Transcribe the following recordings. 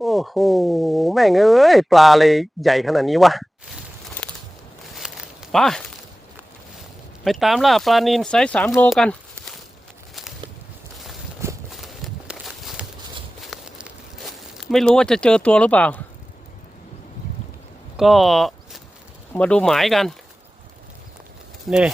โอ้โห แม่งเอ้ย ปลาเลยใหญ่ขนาดนี้วะไปไปตามล่าปลานินไซส์สามโลกัน ไม่รู้ว่าจะเจอตัวหรือเปล่า ก็มาดูหมายกัน นี่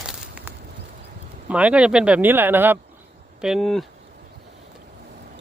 หมายก็จะเป็นแบบนี้แหละนะครับ เป็น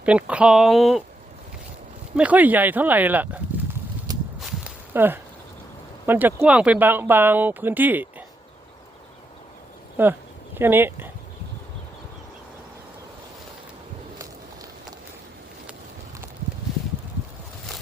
เป็นคลอง ไม่ค่อยใหญ่เท่าไหร่ล่ะมันจะกว้างเป็นบางบางพื้นที่เออแค่นี้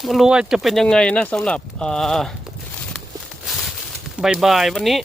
ไม่รู้ว่าจะเป็นยังไงนะสำหรับอ่าบ่ายวันนี้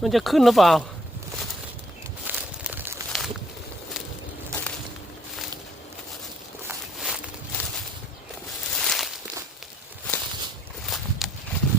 มันจะขึ้นหรือเปล่า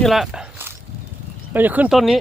นี่แหละเราจะขึ้นต้นนี้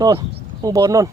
นนข้างบนนน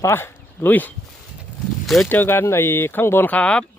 ไปะลุย เดี๋ยวเจอกันในข้างบนครับ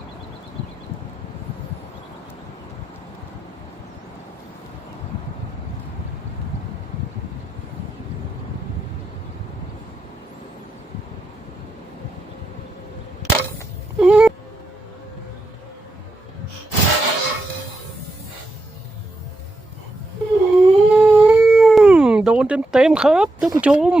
นเต็มเต็มๆครับท่านผู้ชม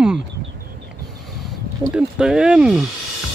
โดนเต็มเต็ม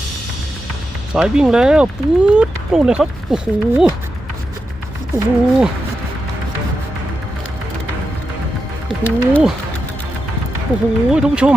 ๆสายวิ่งแล้วปุ๊ดนู่นเลยครับโอ้โหโอ้โหโอ้โหโอ้โหท่านผู้ชม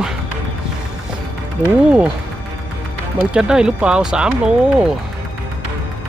โอ้มันจะได้หรือเปล่าสามโล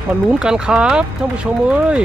มาลุ้นกันครับท่านผู้ชมเอ้ย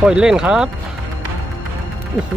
ค่อยเล่นครับโอ้โห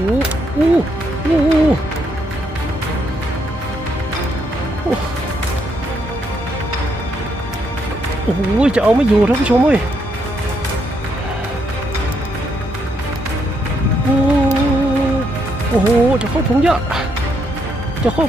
อู้อู้อู้โอ้โหจะเอาไม่อยู่ท่านผู้ชมเว้ยโอ้โอ้โหจะเข้าถุงเยอะ จะเข้า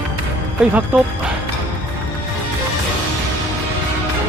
ไปผักตบ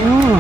อืม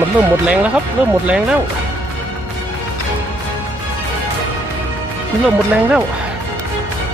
มันเริ่มหมดแรงแล้วครับ เริ่มหมดแรงแล้วมันเริ่มหมดแรงแล้ว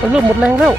มันเริ่มหมดแรงแล้ว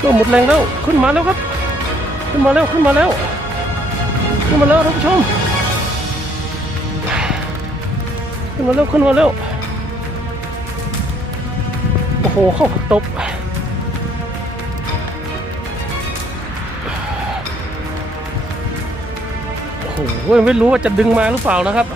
เริ่มหมดแรงแล้วขึ้นมาแล้วครับ ขึ้นมาแล้วขึ้นมาแล้วขึ้นมาแล้วท่านผู้ชมขึ้นมาแล้วขึ้นมาแล้วโอ้โหเข้าผักตบ โอ้โหไม่รู้ว่าจะดึงมาหรือเปล่านะครับ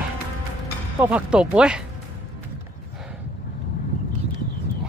ก็ผักตบเว้ย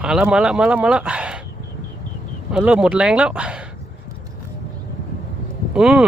มาแล้วมาแล้วมาแล้วมาแล้วมาเริ่มหมดแรงแล้ว อืม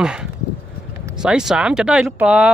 สายสามจะได้หรือเปล่า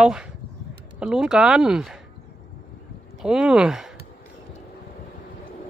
มาลุ้นกันอืม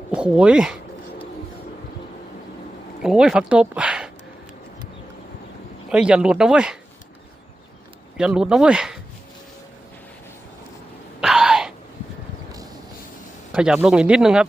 โอ้โหยโอ้ยผักตบเฮ้ยอย่าหลุดนะเว้ย อย่าหลุดนะเว้ย ขยับลงอีกนิดนึงครับ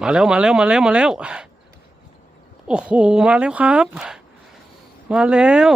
มาแล้วมาแล้วมาแล้วมาแล้ว โอ้โห มาแล้วครับ มาแล้ว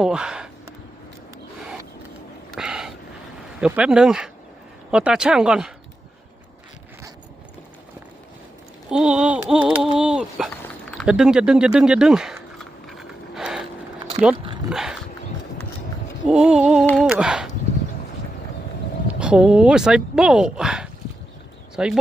เดี๋ยวแป๊บหนึ่งเอาตาช่างก่อนอู้อู้อู้ จะดึงจะดึงจะดึงจะดึงยศโอ้โหไซโบไซโบ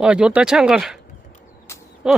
อะโยนตาช่างก่อนอ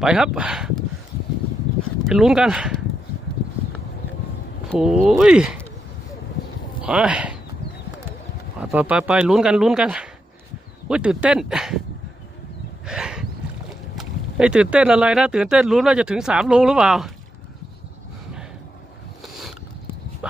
ไปครับไปลุ้นกันโอ้ยไปไปไปไปลุ้นกันลุ้นกันโอ้ยตื่นเต้น ไอ้ตื่นเต้นอะไรนะ ตื่นเต้นลุ้นว่าจะถึงสามโลหรือเปล่าไป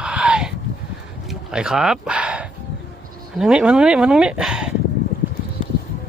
ไปครับมาทางนี้มาทางนี้มาทางนี้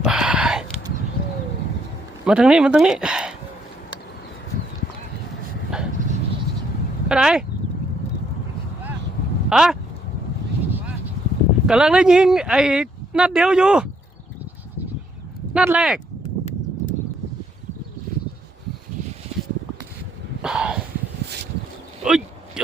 ไปมาทางนี้มาทางนี้ไปไหนฮะกำลังได้ยิงไอ้นัดเดียวอยู่ นัดแรก เอ้ย เ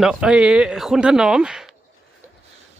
ดี๋ยวไอ้คุณถนอม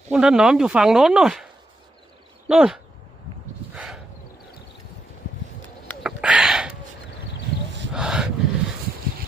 คุณถนอมอยู่ฝั่งโน้นโน่นโน่น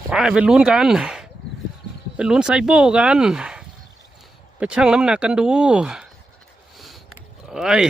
ไปไปลุ้นกัน ไปลุ้นไซโบกัน ไปชั่งน้ำหนักกันดูไอ้ย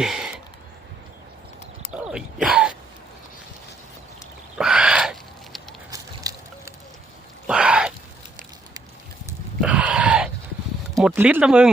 เอ้ยหม ดลิตรแล้วมึง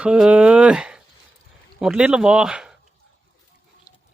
เฮ้ยหมดลิตรแล้วบอ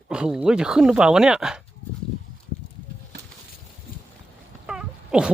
โอ้โหจะขึ้นหรือเปล่าวะเนี่ย โอ้โห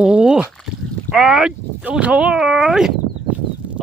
ไอ้ายโอ้โหไอ้าย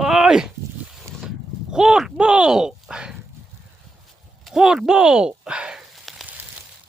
อ้ายโคตรโบโคตรโบ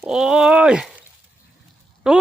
โอ้ย ดู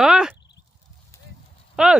ฮะเฮ้ย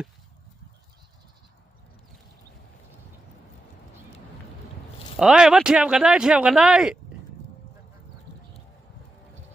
เอ้ยวัดเทียมกันได้เทียมกันได้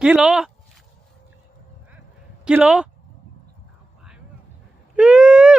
กิโลกิโลอ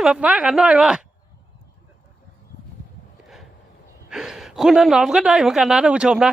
มาป้ากันหน่อยวะคุณถนอมก็ได้เหมือนกันนะท่านผู้ชมนะ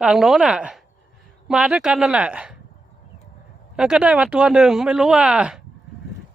ทางโน้นอะ มาด้วยกันนั่นแหละมันก็ได้มาตัวหนึ่งไม่รู้ว่า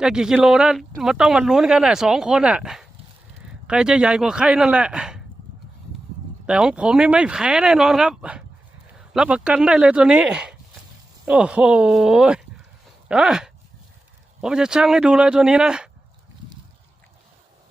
จะกี่กิโลนะมันต้องมาลุ้นกันแหละสองคนอะ ใครจะใหญ่กว่าใครนั่นแหละ แต่ของผมนี่ไม่แพ้แน่นอนครับ รับประกันได้เลยตัวนี้ โอ้โหอะผมจะชั่งให้ดูเลยตัวนี้นะ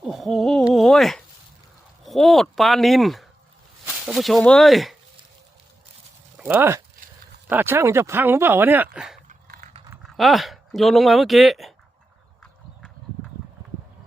โอ้โหโคตรปลานินท่านผู้ชมเอ้ยอะตาช่างจะพังหรือเปล่าวะเนี่ยอะโยนลงมาเมื่อกี้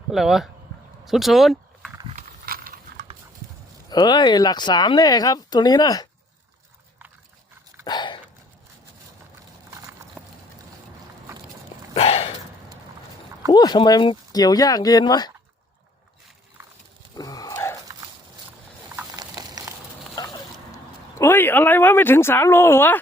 อะไรวะศูนย์ศูนย์ เอ้ย หลักสามแน่ครับ ตัวนี้นะโอ้ทำไมมันเกี่ยวยากเย็นวะเฮ้ย อะไรวะ ไม่ถึงสามโลหรอวะ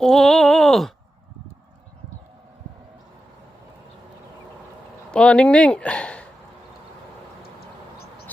โอ้เออนิ่ง ๆ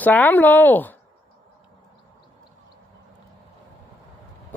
สามโล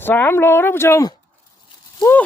สามโลท่านผู้ชมอู้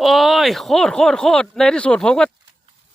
โอ้ยโคตรโคตรโคตรในที่สุดผมก็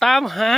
ตามหา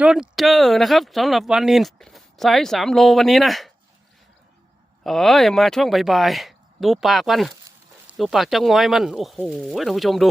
จนเจอนะครับสำหรับวันนินไซส์สามโลวันนี้นะเอ้ยมาช่วงบ่ายๆดูปากมัน ดูปากจ้างอยมัน โอ้โหท่านผู้ชมดู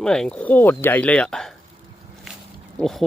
แม่งโคตรใหญ่เลยอะ่ะ โอ้โห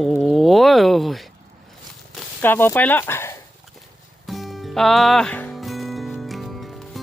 กลับออกไปละอ่า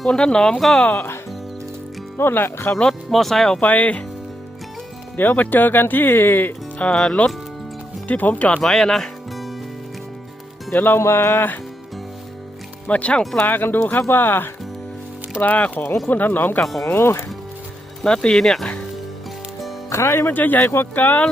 คุณท่านหนอมก็โน่นแหละขับรถมอไซค์ออกไป เดี๋ยวไปเจอกันที่อ่ารถที่ผมจอดไว้อะนะ เดี๋ยวเรามามาชั่งปลากันดูครับว่าปลาของคุณถนอมกับของนาตีเนี่ย ใครมันจะใหญ่กว่ากัน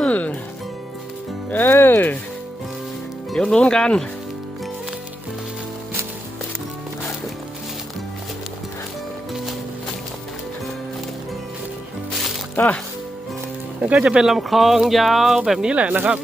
เออ เดี๋ยวลุ้นกัน อะมันก็จะเป็นลำคลองยาวแบบนี้แหละนะครับ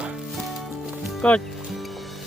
ก็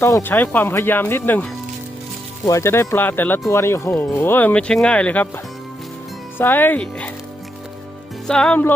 ต้องใช้ความพยายามนิดนึง กว่าจะได้ปลาแต่ละตัวนี่โอ้โห ไม่ใช่ง่ายเลยครับไซส์สามโล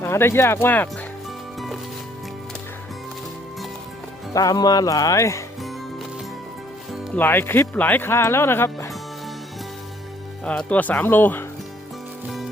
หาได้ยากมาก ตามมาหลาย หลายคลิปหลายคาแล้วนะครับ ตัว 3 โล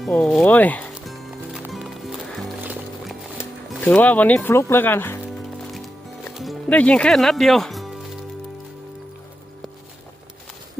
โอ้ย ถือว่าวันนี้ฟลุกแล้วกัน ได้ยิงแค่นัดเดียว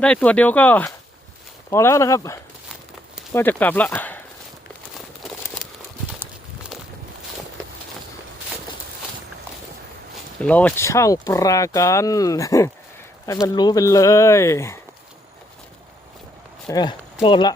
ได้ตัวเดียวก็พอแล้วนะครับ ก็จะกลับละ เราช่างปลากัน ให้มันรู้ไปเลยโลดละ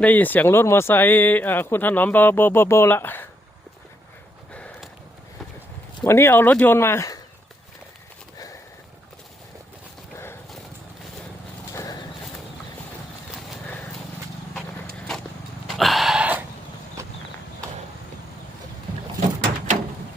ได้ยินเสียงรถมอเตอร์ไซค์คุณถนอมโบโบโบโบละ วันนี้เอารถยนต์มา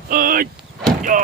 เอ้ยย่า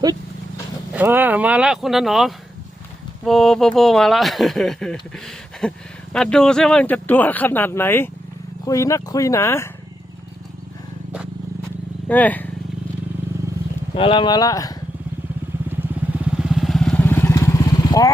เฮ้ยอ่า มาละคุณถนอมโบโบโบมาละอะดูซิว่ามันจะตัวขนาดไหน คุยนักคุยหนาเอ้ยมาละมาละอ๋อ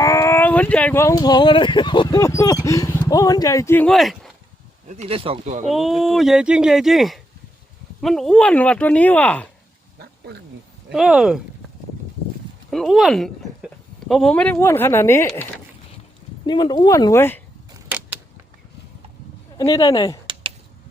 มันใหญ่กว่าของผมเลย โอ้ มันใหญ่จริงเว้ยแล้วตีได้สองตัวกันโอ้ใหญ่จริงใหญ่จริง มันอ้วนว่ะตัวนี้ว่ะ นักปึ้ง เออ มันอ้วนโอ้ผมไม่ได้อ้วนขนาดนี้ นี่มันอ้วนเว้ย อันนี้ได้ไหน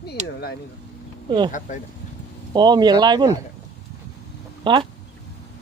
นี่อะไรนี่เออคัดไปเนี่ยอ๋อเมียงลายพุ่นฮะ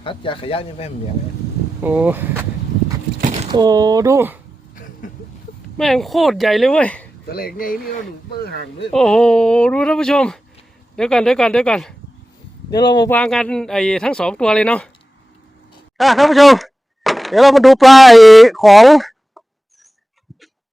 คัดยาขยะนี่แม่เมียงโอ้โอ้ดู แม่งโคตรใหญ่เลยเว้ยตัวเล็กไงนี่เราหนูเปิ้ลห่างเลยโอ้โหดูท่านผู้ชม เดี๋ยวก่อนเดี๋ยวก่อนเดี๋ยวก่อนเดี๋ยวเรามาวางกันไอ้ทั้งสองตัวเลยเนาะ อะท่านผู้ชม เดี๋ยวเรามาดูปลาของ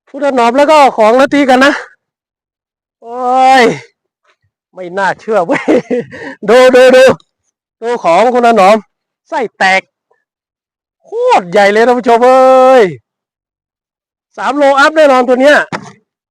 พุทธนอมแล้วก็ของนาตีกันนะ โอ้ย ไม่น่าเชื่อเว้ย ดูดูดูดูของคุณนอมไส้แตก โคตรใหญ่เลยท่านผู้ชมเอ้ยสามโลอัพแน่นอนตัวเนี้ย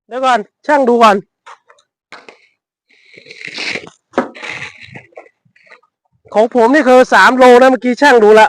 เดี๋ยวก่อนช่างดูก่อนของผมนี่คือสามโลนะเมื่อกี้ช่างดูละ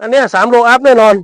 อันเนี้ยสามโลอัพแน่นอน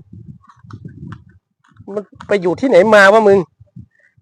มันไปอยู่ที่ไหนมาวะมึง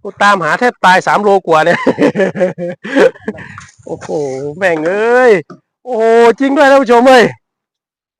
กูตามหาแทบตายสามโลกว่าเนี่ย โอ้โหแม่งเอ้ย โอ้โหจริงด้วยท่านผู้ชมเอ้ย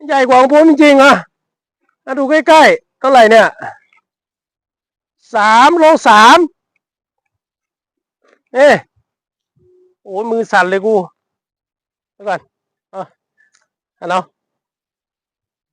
ใหญ่กว่าของผมจริงๆอะมาดูใกล้ๆเท่าไหร่เนี่ยสามโลสามเอ๊ะโอ้ยมือสั่นเลยกูเดี๋ยวก่อน เอะอันเอา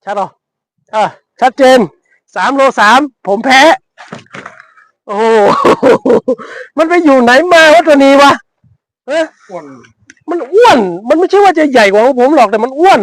ชัดเหรอ อะชัดเจนสามโลสามผมแพ้ โอ้โหมันไปอยู่ไหนมาวะตัวนี้วะเอ๊ะอ้วนมันอ้วน มันไม่ใช่ว่าจะใหญ่กว่าของผมหรอกแต่มันอ้วน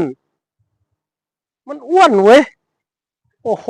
มันอ้วนเว้ยโอ้โห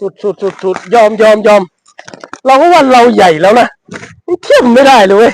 สุดสุดสุดสุดยอมยอมยอมเราก็ว่าเราใหญ่แล้วนะมันเทียบไม่ได้เลยเว้ย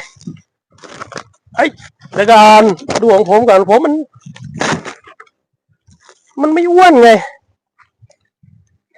ไอ้เดี๋ยวการดูของผมก่อนผมมัน มันไม่อ้วนไง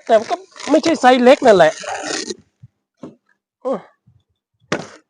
แต่ก็ไม่ใช่ไซส์เล็กนั่นแหละ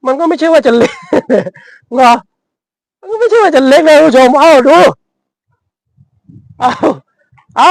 มันก็ไม่ใช่ว่าจะเล็กเนาะมันก็ไม่ใช่ว่าจะเล็กนะคุณผู้ชม เอ้าดูเอ้าเอ้า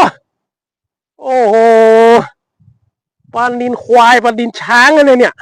โอ้โหปลาดินควายปลาดินช้างกันเลยเนี่ย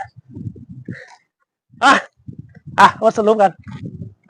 อะ อะมาสรุปกัน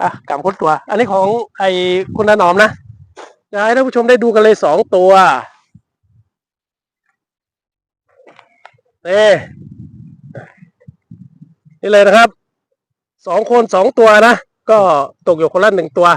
อะกำคนตัว อันนี้ของไอ้คุณถนอมนะ อยากให้ท่านผู้ชมได้ดูกันเลยสองตัวนี่นี่เลยนะครับสองคนสองตัวนะ ก็ตกอยู่คนละหนึ่งตัว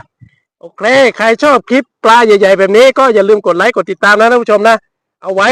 โอเค ใครชอบคลิปปลาใหญ่ ๆ แบบนี้ก็อย่าลืมกดไลค์กดติดตามนะท่านผู้ชมนะ เอาไว้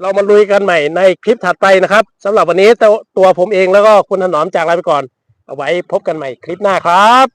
เรามาลุยกันใหม่ในคลิปถัดไปนะครับสำหรับวันนี้ตัวตัวผมเองแล้วก็คุณถนอมจากลาไปก่อน เอาไว้พบกันใหม่คลิปหน้าครับ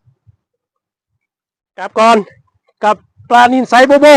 กลับก่อนกับ ปลานินไซโบโบ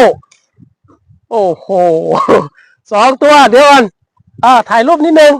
โอ้โหสองตัว เดี๋ยวก่อนอ่าถ่ายรูปนิดนึง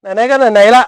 ไหนๆก็ไหนๆละ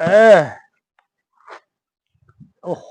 เออโอ้โห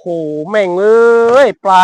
แม่งเอ้ยปลา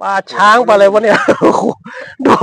ปลาช้างปลาอะไรวะเนี่ยดู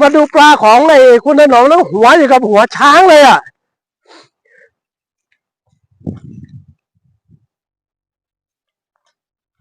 มาดูปลาของไอ้คุณถนอมแล้วหัวอยู่กับหัวช้างเลยอะ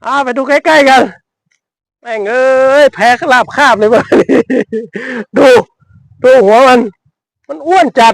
อ่าไปดูใกล้ๆกันแม่งเอ้ยแพ้ขลาบคาบเลยเว้ยดู ดูหัวมัน มันอ้วนจัด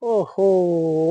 โอ้โห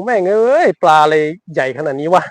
แม่งเอ้ยปลาอะไรใหญ่ขนาดนี้วะ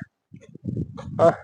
อะ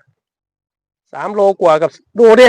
สามโลกว่ากับดูดิ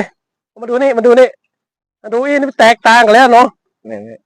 มาดูนี่มาดูนี่มาดูอีนี่มันแตกต่างกันแล้วเนาะเนี่ยเนี่ย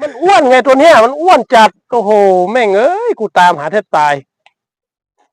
มันอ้วนไงตัวเนี้ย มันอ้วนจัดโอ้โหแม่งเอ้ยกูตามหาแทบตาย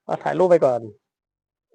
เอาถ่ายรูปไปก่อน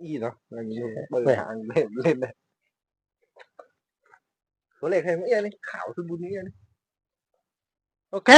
อีเนาะอย่างนี้เปิดหางเล่นเล่นเลยตัวเล็กให้เอี้ยนี่ขาวสมบูรณ์นี่นี่โอเค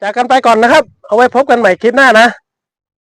จากกันไปก่อนนะครับ เอาไว้พบกันใหม่คลิปหน้านะ